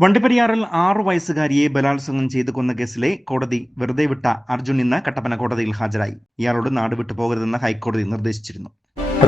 വണ്ടിപ്പെരിയാറിൽ ആറു വയസ്സുകാരിയെ ബലാത്സംഗം ചെയ്തു കൊന്ന കേസിലെ കോടതി വെറുതെ വിട്ട അർജുൻ ഇന്ന് കട്ടപ്പന കോടതിയിൽ ഹാജരായി. ഇയാളോട് നാട് വിട്ടു പോകരുതെന്ന് ഹൈക്കോടതി നിർദ്ദേശിച്ചിരുന്നു.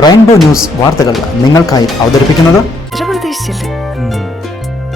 റെയിൻബോ ന്യൂസ് വാർത്തകൾ നിങ്ങൾക്കായി അവതരിപ്പിക്കുന്നത്?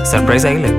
സർപ്രൈസ് ആയില്ലേ.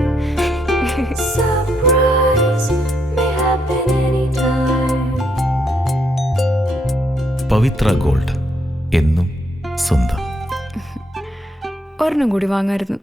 പവിത്ര ഗോൾഡ് എന്നും സ്വന്തം. ഒരെണ്ണം കൂടി വാങ്ങായിരുന്നു.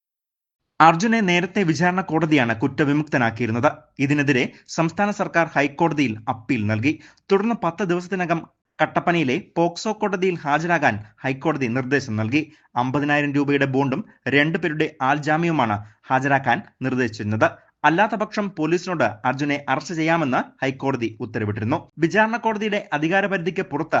അർജുനെ നേരത്തെ വിചാരണ കോടതിയാണ് കുറ്റവിമുക്തനാക്കിയിരുന്നത്. ഇതിനെതിരെ സംസ്ഥാന സർക്കാർ ഹൈക്കോടതിയിൽ അപ്പീൽ നൽകി. തുടർന്ന് പത്ത് ദിവസത്തിനകം കട്ടപ്പനയിലെ പോക്സോ കോടതിയിൽ ഹാജരാകാൻ ഹൈക്കോടതി നിർദ്ദേശം നൽകി. അമ്പതിനായിരം രൂപയുടെ ബോണ്ടും രണ്ടു പേരുടെ ആൾജാമ്യവുമാണ് ഹാജരാക്കാൻ നിർദ്ദേശിച്ചിരുന്നത്. അല്ലാത്തപക്ഷം പോലീസിനോട് അർജുനെ അറസ്റ്റ് ചെയ്യാമെന്ന് ഹൈക്കോടതി ഉത്തരവിട്ടിരുന്നു. വിചാരണ കോടതിയുടെ അധികാരപരിധിക്ക് പുറത്ത്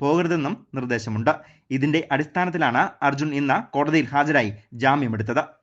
പോകരുതെന്നും നിർദ്ദേശമുണ്ട്. ഇതിന്റെ അടിസ്ഥാനത്തിലാണ് അർജുൻ ഇന്ന് കോടതിയിൽ ഹാജരായി ജാമ്യമെടുത്തത്.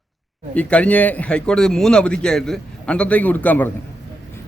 ഈ കഴിഞ്ഞ ഹൈക്കോടതി മൂന്ന് അവധിക്കായിട്ട് അണ്ടർടേക്ക് കൊടുക്കാൻ പറഞ്ഞു.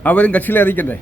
അവരും കക്ഷികളെ അറിയിക്കണ്ടേ?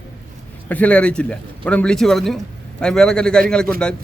കക്ഷികളെ അറിയിച്ചില്ല. ഉടൻ വിളിച്ചു പറഞ്ഞു. വേറെ കല്ല് കാര്യങ്ങളൊക്കെ ഉണ്ടായി.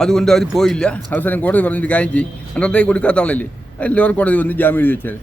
അതുകൊണ്ട് അവർ പോയില്ല. അവസാനം കോടതി പറഞ്ഞിട്ട് കാര്യം ചെയ്യും. അണ്ടർടേക്ക് കൊടുക്കാത്ത ആളല്ലേ? അതിൽ ലോവർ കോടതി വന്ന് ജാമ്യം എഴുതി വെച്ചാൽ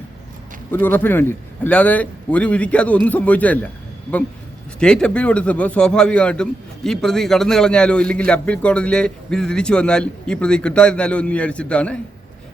ഒരു ഉറപ്പിന് വേണ്ടി. അല്ലാതെ ഒരു വിധിക്കാതെ ഒന്നും സംഭവിച്ചതല്ല. അപ്പം സ്റ്റേറ്റ് അപ്പീൽ കൊടുത്തപ്പോൾ സ്വാഭാവികമായിട്ടും ഈ പ്രതി കടന്നു കളഞ്ഞാലോ ഇല്ലെങ്കിൽ അപ്പീൽ കോടതിയിലെ വിധി തിരിച്ചു വന്നാൽ ഈ പ്രതി കിട്ടാതിരുന്നാലോ എന്ന് വിചാരിച്ചിട്ടാണ്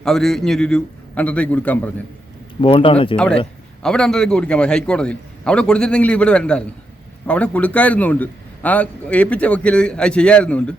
അവർ ഇങ്ങനൊരു അണ്ടർടേക്ക് കൊടുക്കാൻ പറഞ്ഞത്. ബോണ്ടാണ് അവിടെ അവിടെ അണ്ടർക്ക് കൊടുക്കാൻ പോയി ഹൈക്കോടതിയിൽ. അവിടെ കൊടുത്തിരുന്നെങ്കിൽ ഇവിടെ വരണ്ടായിരുന്നു. അവിടെ കൊടുക്കായിരുന്നുകൊണ്ട് ആ ഏൽപ്പിച്ച വക്കീൽ അത് ചെയ്യായിരുന്നുകൊണ്ട്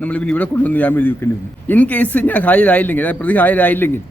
നമ്മൾ പിന്നെ ഇവിടെ കൊണ്ടുവന്ന് ഞാൻ എഴുതി വെക്കേണ്ടി വന്നു. ഇൻ കേസ് ഞാൻ ഹാജരായില്ലെങ്കിൽ അതായത് പ്രതി ഹാജരായില്ലെങ്കിൽ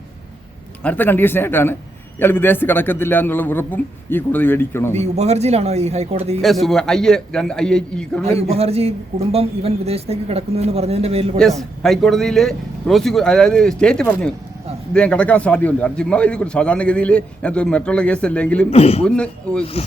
അടുത്ത കണ്ടീഷനായിട്ടാണ് ഇയാൾ വിദേശത്ത് കടക്കത്തില്ല എന്നുള്ള ഉറപ്പും ഈ കോടതി മേടിക്കണം? ഈ ഉപഹർജിയിലാണോ ഈ ഹൈക്കോടതി ഉപഹർജി കുടുംബം ഇവൻ വിദേശത്തേക്ക് കിടക്കുന്നു എന്ന് പറഞ്ഞതിന്റെ പേരിൽ ഹൈക്കോടതിയിലെ പ്രോസിക്യൂ അതായത് സ്റ്റേറ്റ് പറഞ്ഞു ഇദ്ദേഹം കിടക്കാൻ സാധ്യതയുണ്ട് അത് ചുമ്മാ എഴുതി കൊടുത്തു സാധാരണഗതിയിൽ ഞാൻ മറ്റുള്ള കേസ് അല്ലെങ്കിലും ഒന്ന്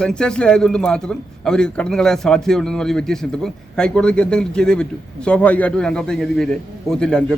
സെൻസേഷനിലായതുകൊണ്ട് മാത്രം അവർ കടന്നു കളയാൻ സാധ്യതയുണ്ടെന്ന് പറഞ്ഞ് ഇട്ടപ്പോൾ ഹൈക്കോടതിക്ക് എന്തെങ്കിലും ചെയ്തേ പറ്റൂ. സ്വാഭാവികമായിട്ടും രണ്ടാമത്തെ ഗതി വരെ പോത്തില്ല അതിന്റെ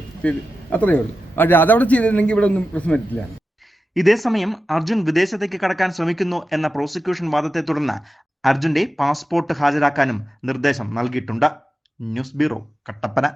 അത്രയേ ഉള്ളൂ. പക്ഷേ അതവിടെ ചെയ്തിരുന്നെങ്കിൽ ഇവിടെ ഒന്നും പ്രശ്നം വരത്തില്ല. ഇതേസമയം അർജുൻ വിദേശത്തേക്ക് കടക്കാൻ ശ്രമിക്കുന്നു എന്ന പ്രോസിക്യൂഷൻ വാദത്തെ തുടർന്ന് അർജുന്റെ പാസ്പോർട്ട് ഹാജരാക്കാനും നിർദ്ദേശം നൽകിയിട്ടുണ്ട്. News bureau Kattappana.